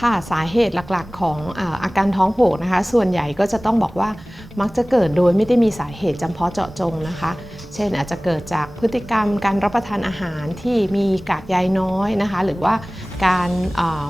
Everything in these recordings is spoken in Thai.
ค่ะสาเหตุหลักๆ ของอาอาการท้องผูกนะคะ ส่วนใหญ่ก็จะต้องบอกว่ามักจะเกิดโดยไม่ได้มีสาเหตุจำเพาะเจาะจงนะคะ เช่นอาจจะเกิดจากพฤติกรรมการรับประทานอาหารที่มีกากใยน้อยนะคะ หรือว่าการ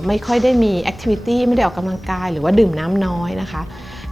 ไม่ค่อยได้มีแอคทิวิตี้ไม่ได้ออกกำลังกาย หรือว่าดื่มน้ำน้อยนะคะ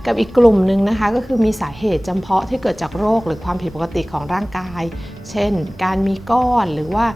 กับอีกกลุ่มหนึ่งนะคะก็คือมีสาเหตุจำเพาะที่เกิดจากโรคหรือความผิดปกติของร่างกาย เช่น การมีก้อนหรือว่า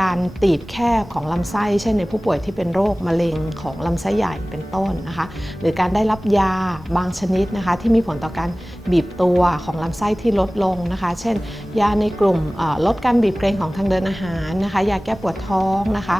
การตีบแคบของลำไส้ เช่นในผู้ป่วยที่เป็นโรคมะเร็งของลำไส้ใหญ่เป็นต้นนะคะ หรือการได้รับยาบางชนิดนะคะ ที่มีผลต่อการบีบตัวของลำไส้ที่ลดลงนะคะ เช่น ยาในกลุ่มลดการบีบเกรงของทางเดินอาหารนะคะ ยาแก้ปวดท้องนะคะ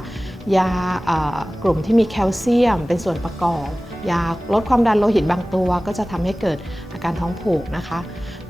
ยากลุ่มที่มีแคลเซียมเป็นส่วนประกอบ ยาลดความดันโลหิตบางตัว ก็จะทำให้เกิดอาการท้องผูกนะคะ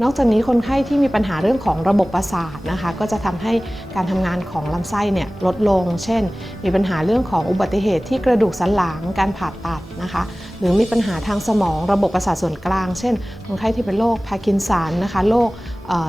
นอกจากนี้คนไข้ที่มีปัญหาเรื่องของระบบประสาทนะคะ ก็จะทำให้การทำงานของลำไส้เนี่ยลดลง เช่น มีปัญหาเรื่องของอุบัติเหตุที่กระดูกสันหลังการผ่าตัดนะคะ หรือมีปัญหาทางสมองระบบประสาทส่วนกลาง เช่น คนไข้ที่เป็นโรคพาร์กินสันนะคะโรค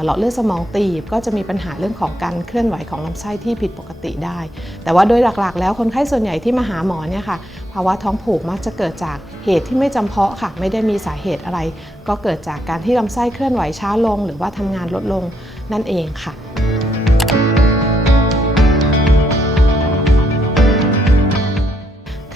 หลอดเลือดสมองตีบ ก็จะมีปัญหาเรื่องของการเคลื่อนไหวของลำไส้ที่ผิดปกติได้ แต่ว่าโดยหลักๆ แล้วคนไข้ส่วนใหญ่ที่มาหาหมอเนี่ยค่ะภาวะท้องผูกมักจะเกิดจากเหตุที่ไม่จำเพาะค่ะ ไม่ได้มีสาเหตุอะไร ก็เกิดจากการที่ลำไส้เคลื่อนไหวช้าลง หรือว่าทำงานลดลงนั่นเองค่ะ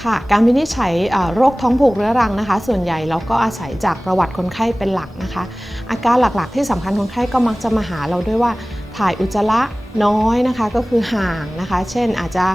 ค่ะ การวินิจฉัยโรคท้องผูกเรื้อรังนะคะ ส่วนใหญ่เราก็อาศัยจากประวัติคนไข้เป็นหลักนะคะ อาการหลักๆ ที่สำคัญคนไข้ก็มักจะมาหาเราด้วยว่าถ่ายอุจจาระน้อยนะคะก็คือห่างนะคะ เช่นอาจจะ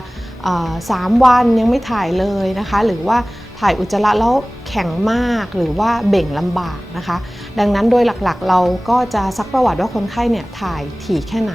สามวันยังไม่ถ่ายเลยนะคะ หรือว่าถ่ายอุจจาระแล้วแข็งมากหรือว่าเบ่งลำบากนะคะ ดังนั้นโดยหลักๆ เราก็จะซักประวัติว่าคนไข้เนี่ยถ่ายถี่แค่ไหน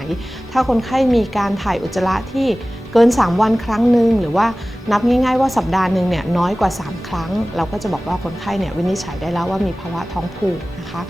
ถ้าคนไข้มีการถ่ายอุจจาระที่ เกิน 3 วันครั้งหนึ่งหรือว่านับง่าย ๆ ว่าสัปดาห์หนึ่งเนี่ยน้อยกว่า 3 ครั้ง เราก็จะบอกว่าคนไข้เนี่ยวินิจฉัยได้แล้วว่ามีภาวะท้องผูกนะคะ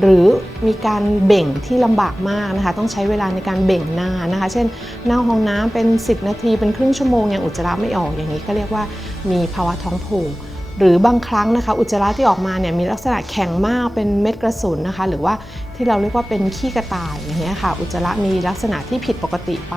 หรือมีการเบ่งที่ลำบากมากนะคะ ต้องใช้เวลาในการเบ่งนานนะคะ เช่นนั่งห้องน้ำเป็น 10 นาทีเป็นครึ่งชั่วโมงยังอุจจาระไม่ออกอย่างนี้ก็เรียกว่ามีภาวะท้องผูกหรือบางครั้งนะคะอุจจาระที่ออกมาเนี่ยมีลักษณะแข็งมากเป็นเม็ดกระสุนนะคะ หรือว่าที่เราเรียกว่าเป็นขี้กระต่ายอย่างเงี้ยค่ะอุจจาระมีลักษณะที่ผิดปกติไป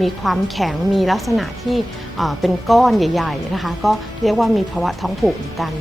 มีความแข็งมีลักษณะที่เป็นก้อนใหญ่ ๆนะคะ ก็เรียกว่ามีภาวะท้องผูกเหมือนกัน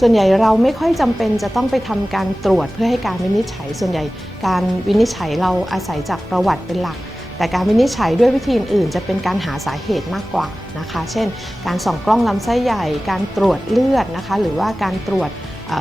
ส่วนใหญ่เราไม่ค่อยจำเป็นจะต้องไปทำการตรวจเพื่อให้การวินิจฉัย ส่วนใหญ่การวินิจฉัยเราอาศัยจากประวัติเป็นหลักแต่การวินิจฉัยด้วยวิธีอื่น จะเป็นการหาสาเหตุมากกว่านะคะ เช่น การส่องกล้องลำไส้ใหญ่ การตรวจเลือดนะคะ หรือว่าการตรวจ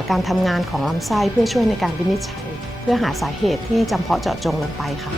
การทำงานของลำไส้เพื่อช่วยในการวินิจฉัย เพื่อหาสาเหตุที่จำเพาะเจาะจงลงไปค่ะ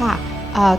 ค่ะ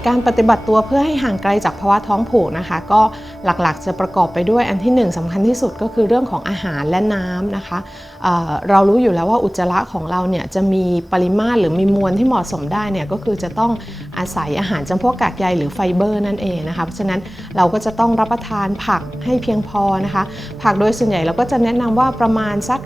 การปฏิบัติตัวเพื่อให้ห่างไกลจากภาวะท้องผูกนะคะ ก็ หลักๆ จะประกอบไปด้วยอันที่หนึ่งสำคัญที่สุดก็คือเรื่องของอาหารและน้ำนะคะเเรารู้อยู่แล้วว่าอุจจาระของเราเนี่ยจะมีปริมาตรหรือมีมวลที่เหมาะสมได้เนี่ยก็คือจะต้องอาศัยอาหารจำพวกกากใยหรือไฟเบอร์นั่นเองนะคะเพราะฉะนั้นเราก็จะต้องรับประทานผักให้เพียงพอนะคะ ผักโดยส่วนใหญ่เราก็จะแนะนำว่าประมาณสัก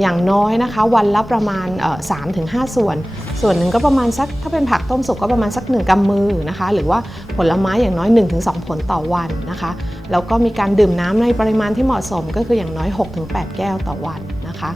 อย่างน้อยนะคะ วันละประมาณสามถึงห้าส่วน ส่วนหนึ่งก็ประมาณสักถ้าเป็นผักต้มสุกก็ประมาณสัก 1กำมือนะคะ หรือว่าผลไม้อย่างน้อย 1-2 ผลต่อวันนะคะแล้วก็มีการดื่มน้ำในปริมาณที่เหมาะสมก็คืออย่างน้อย 6-8 แก้วต่อวันนะคะ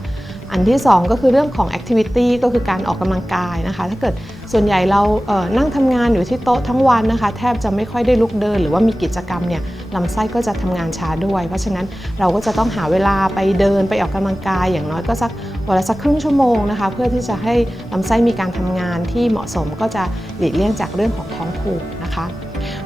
อันที่ 2 ก็คือเรื่องของ activity ก็คือการออกกำลังกายนะคะ ถ้าเกิดส่วนใหญ่เราเนั่งทำงานอยู่ที่โต๊ะทั้งวันนะคะ แทบจะไม่ค่อยได้ลุกเดิน หรือว่ามีกิจกรรมเนี่ยลำไส้ก็จะทำงานช้าด้วย เพราะฉะนั้นเราก็จะต้องหาเวลาไปเดินไปออกกำลังกายอย่างน้อยก็สักวันละสักครึ่งชั่วโมงนะคะ เพื่อที่จะให้ลำไส้มีการทำงานที่เหมาะสมก็จะหลีกเลี่ยงจากเรื่องของท้องผูกนะคะ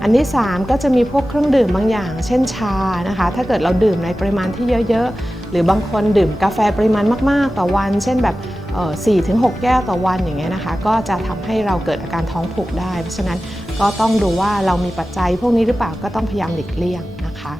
อันที่ 3 ก็จะมีพวกเครื่องดื่มบางอย่าง เช่นชานะคะ ถ้าเกิดเราดื่มในปริมาณที่เยอะๆ หรือบางคนดื่มกาแฟปริมาณมาก ๆ ต่อวัน เช่นแบบเอ่อ4-6แก้วต่อวันอย่างเงี้ยนะคะ ก็จะทำให้เราเกิดอาการท้องผูกได้ เพราะฉะนั้นก็ต้องดูว่าเรามีปัจจัยพวกนี้หรือเปล่าก็ต้องพยายามหลีกเลี่ยงนะคะ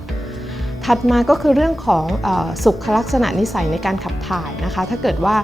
ถัดมาก็คือเรื่องของอสุขลักษณะนิสัยในการขับถ่ายนะคะ ถ้าเกิดว่า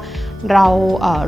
เรา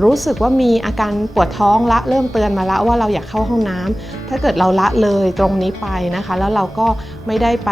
รู้สึกว่ามีอาการปวดท้องละเริ่มเตือนมาแล้วว่าเราอยากเข้าห้องน้ำถ้าเกิดเราละเลยตรงนี้ไปนะคะ แล้วเราก็ไม่ได้ไป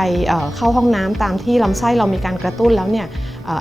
เข้าห้องน้ำตามที่ลำไส้เรามีการกระตุ้นแล้วเนี่ย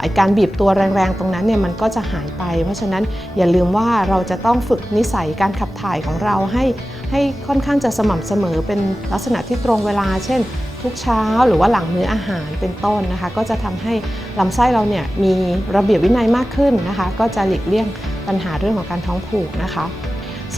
ไอการบีบตัวแรงๆ ตรงนั้นเนี่ยมันก็จะหายไป เพราะฉะนั้นอย่าลืมว่าเราจะต้องฝึกนิสัยการขับถ่ายของเราให้ให้ค่อนข้างจะสม่ำเสมอเป็นลักษณะที่ตรงเวลา เช่น ทุกเช้าหรือว่าหลังมื้ออาหารเป็นต้นนะคะ ก็จะทำให้ลำไส้เราเนี่ยมีระเบียบวินัยมากขึ้นนะคะ ก็จะหลีกเลี่ยงปัญหาเรื่องของการท้องผูกนะคะ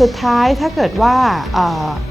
สุดท้ายถ้าเกิดว่า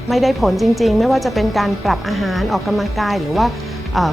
ไม่ได้ผลจริงๆ ไม่ว่าจะเป็นการปรับอาหารออกกำลังกาย หรือว่า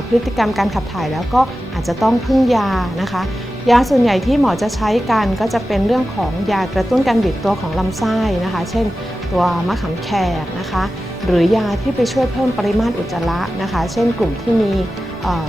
พฤติกรรมการขับถ่ายแล้วก็อาจจะต้องพึ่งยานะคะ ยาส่วนใหญ่ที่หมอจะใช้กันก็จะเป็นเรื่องของยากระตุ้นการบีบตัวของลำไส้นะคะ เช่น ตัวมะขามแขกนะคะ หรือยาที่ไปช่วยเพิ่มปริมาตรอุจจาระนะคะ เช่น กลุ่มที่มี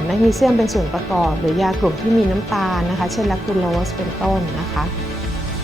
แมกนีเซียมเป็นส่วนประกอบ หรือยากลุ่มที่มีน้ำตาลนะคะ เช่นแลคตูโลสเป็นต้นนะคะ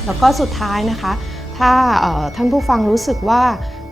แล้วก็สุดท้ายนะคะ ถ้าท่านผู้ฟังรู้สึกว่า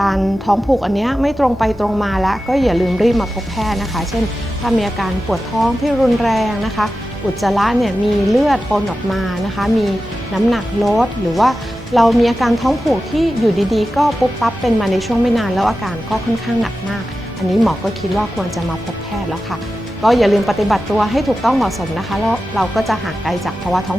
การท้องผูกอันนี้ไม่ตรงไปตรงมาแล้วก็อย่าลืมรีบมาพบแพทย์นะคะ เช่น ถ้ามีอาการปวดท้องที่รุนแรงนะคะ อุจจาระเนี่ยมีเลือดปนออกมานะคะ มีน้ำหนักลดหรือว่าเรามีอาการท้องผูกที่อยู่ดีๆ ก็ปุ๊บปั๊บเป็นมาในช่วงไม่นานแล้วอาการก็ค่อนข้างหนักมาก อันนี้หมอก็คิดว่าควรจะมาพบแพทย์แล้วค่ะ ก็อย่าลืมปฏิบัติตัวให้ถูกต้องเหมาะสมนะคะแล้วเราก็จะห่างไกลจากภาวะท้อง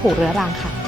ผูกเรื้อรังค่ะ